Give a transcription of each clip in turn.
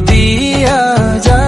দিয়া যা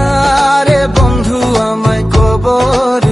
রে বন্ধু আমায় কবর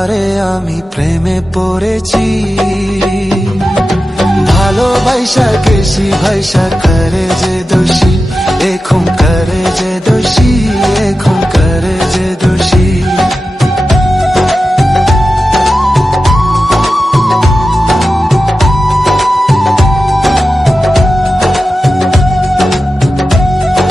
বাবারে আমি প্রেমে পড়েছি। ভালো ভাইসা গেছি ভাইসা করে যে দোষী এখন করে যে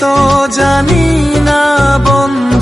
তো জানি না বন্ধু।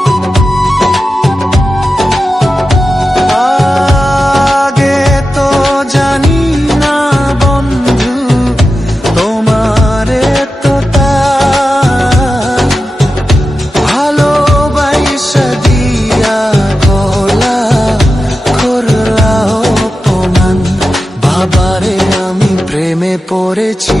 আমি প্রেমে পড়েছি।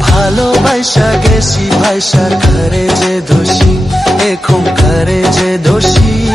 ভালোবাসা গেছি ভাইসা ঘরে যে দোষী এখন ঘরে যে দোষী।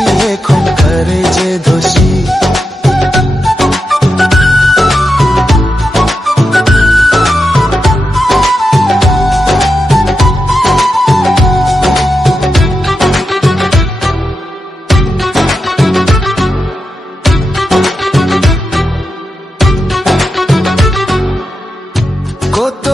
কত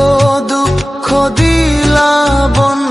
দুঃখ দিলা বন্ধু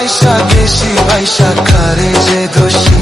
ভালোবাসা দেশি বাইসা কারে যে দোষী?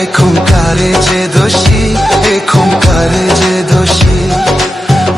এখন কারে যে দোষী? এখন কারে যে দোষী?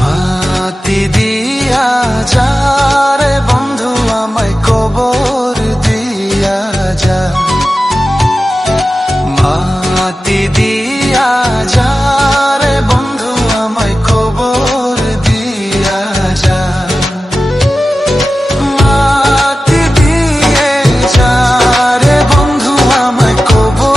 মাতি দিয়া যা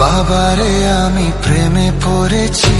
বাবারে আমি প্রেমে পড়েছি।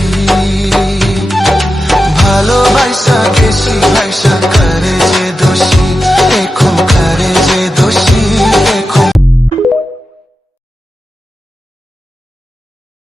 ভালোবাসা গেছি ভাইসা